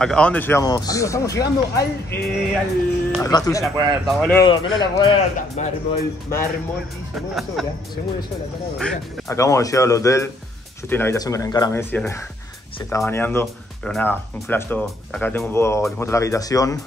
¿A dónde llegamos? Amigos, estamos llegando al. Eh, al. Mirá la puerta, boludo, mirá la puerta. Mármol, mármol. Y se mueve sola, se mueve sola, mirá. Acabamos de llegar al hotel. Yo estoy en la habitación con Encara Messi. Se está bañando. Pero nada, un flash todo. Acá tengo un poco, les muestro la habitación.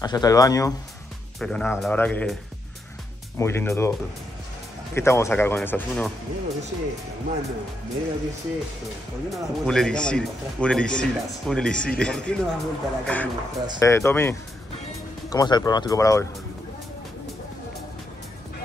Allá está el baño. Pero nada, la verdad que muy lindo todo. ¿Qué estamos acá con el desayuno? Mirá lo que es esto, hermano. Mirá lo que es esto. ¿Por qué no das vuelta Un a la elixir, cámara y mostrás un estás? un elixir. ¿Por qué no das vuelta a la cámara y mostrás? Eh, Tommy, ¿cómo está el pronóstico para hoy?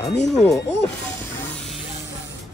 Amigo, uff.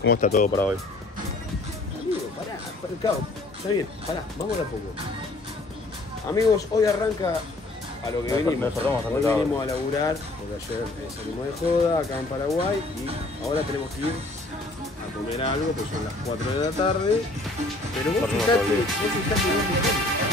¿Cómo está todo para hoy? Amigo, pará, pará, está bien, pará, vamos a poco. Amigos, hoy arranca a lo que Nos venimos. enfermamos, Hoy venimos a laburar, porque ayer eh, salimos de joda acá en Paraguay y ahora tenemos que ir a comer algo, pues son las 4 de la tarde. Pero vos fijate, vos fijate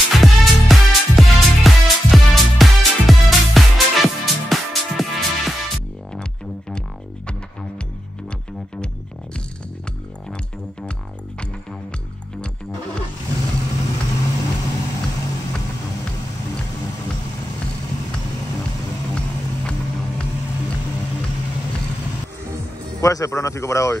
¿Cuál es el pronóstico para hoy?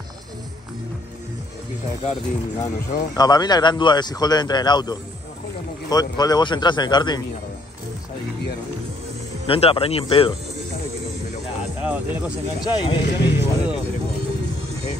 Pista de karting gano yo. No, para mí la gran duda es si Holder entra en el auto. Hol- Holder, ¿vos entrás en el karting? No entra para ni en pedo. Tiene cosa enganchada y. Eh,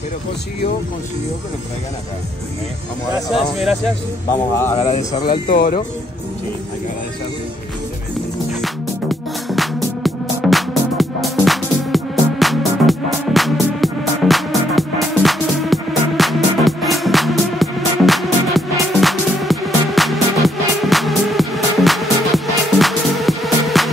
pero consiguió, consiguió que nos traigan acá. Eh, vamos, a, Gracias, vamos, gracias. vamos a agradecerle al toro. Sí, hay que agradecerle.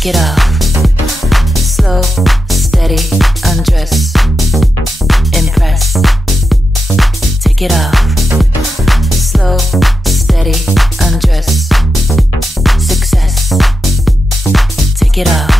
Take it off. Slow, steady, undress. Impress. Take it off. Slow, steady, undress. Success. Take it off.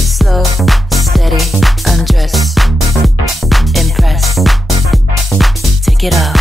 Slow, steady, undress. Impress. Take it off.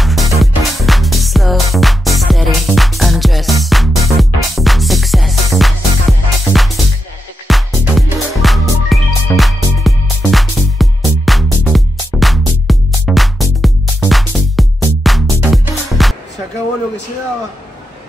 Que se daba.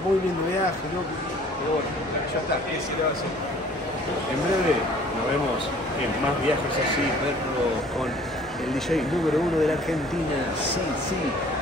Muy lindo viaje, loco. Pero bueno, ya está, ¿qué se le va a hacer? En breve nos vemos en más viajes así, verlo con el DJ número uno de la Argentina. Sí, sí,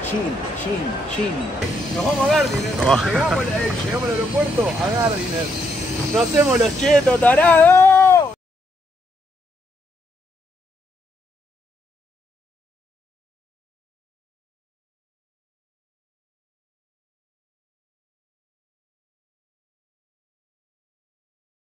Gin, Gin, Gin. Nos vamos a Gardiner. Vamos. Llegamos, eh, llegamos al aeropuerto a Gardiner. Nos hacemos los chetos, tarados.